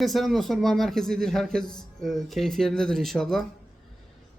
Herkese Selam dostlar, Mar merkezidir. Herkes e, keyif yerindedir inşallah.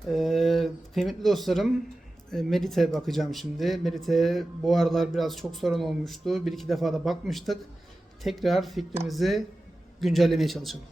E, kıymetli dostlarım, e, Merit'e bakacağım şimdi. Merit'e bu aralar biraz çok sorun olmuştu. Bir iki defa da bakmıştık. Tekrar fikrimizi güncellemeye çalışalım.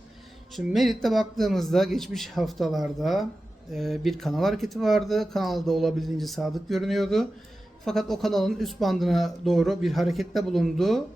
Şimdi Merit'te baktığımızda geçmiş haftalarda e, bir kanal hareketi vardı. Kanalda olabildiğince sadık görünüyordu. Fakat o kanalın üst bandına doğru bir harekette bulundu.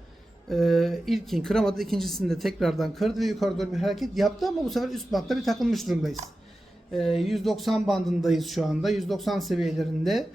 Ee, ilkin kıramadı, ikincisinde tekrardan kırdı ve yukarı doğru bir hareket yaptı ama bu sefer üst bantta bir takılmış durumdayız. Ee, 190 bandındayız şu anda, 190 seviyelerinde.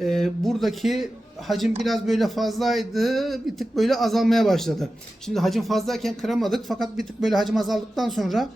Ee, buradaki hacim biraz böyle fazlaydı, bir tık böyle azalmaya başladı. Şimdi hacim fazlayken kıramadık fakat bir tık böyle hacim azaldıktan sonra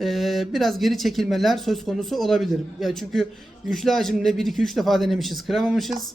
e, biraz geri çekilmeler söz konusu olabilir. Yani çünkü güçlü hacimle 1-2-3 defa denemişiz, kıramamışız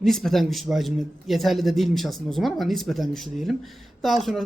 nispeten güçlü bir hacimle. Yeterli de değilmiş aslında o zaman ama nispeten güçlü diyelim. Daha sonra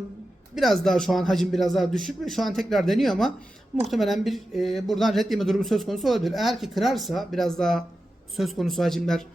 biraz daha şu an hacim biraz daha düşük ve şu an tekrar deniyor ama muhtemelen bir e, buradan red yeme durumu söz konusu olabilir. Eğer ki kırarsa biraz daha söz konusu hacimler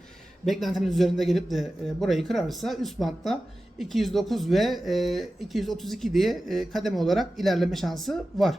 beklentimin üzerinde gelip de e, burayı kırarsa üst bantta 209 ve e, 232 diye e, kademe olarak ilerleme şansı var.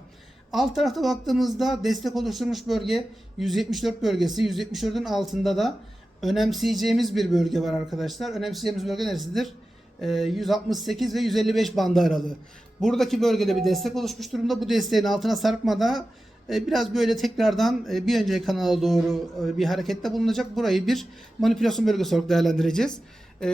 Alt tarafta baktığımızda destek oluşturmuş bölge 174 bölgesi. 174'ün altında da önemseyeceğimiz bir bölge var arkadaşlar. Önemseyeceğimiz bölge neresidir? Ee, 168 ve 155 bandı aralığı. Buradaki bölgede bir destek oluşmuş durumda. Bu desteğin altına sarkmada e, biraz böyle tekrardan e, bir önceki kanala doğru e, bir harekette bulunacak. Burayı bir manipülasyon bölgesi olarak değerlendireceğiz.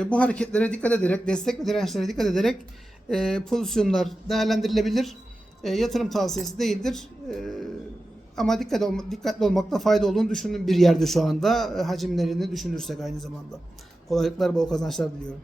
Bu hareketlere dikkat ederek, destek ve dirençlere dikkat ederek pozisyonlar değerlendirilebilir. Yatırım tavsiyesi değildir. Ama dikkat olma, dikkatli olmakta fayda olduğunu düşündüğüm bir yerde şu anda. E, Hacimlerini düşünürsek aynı zamanda. Kolaylıklar, bol kazançlar diliyorum.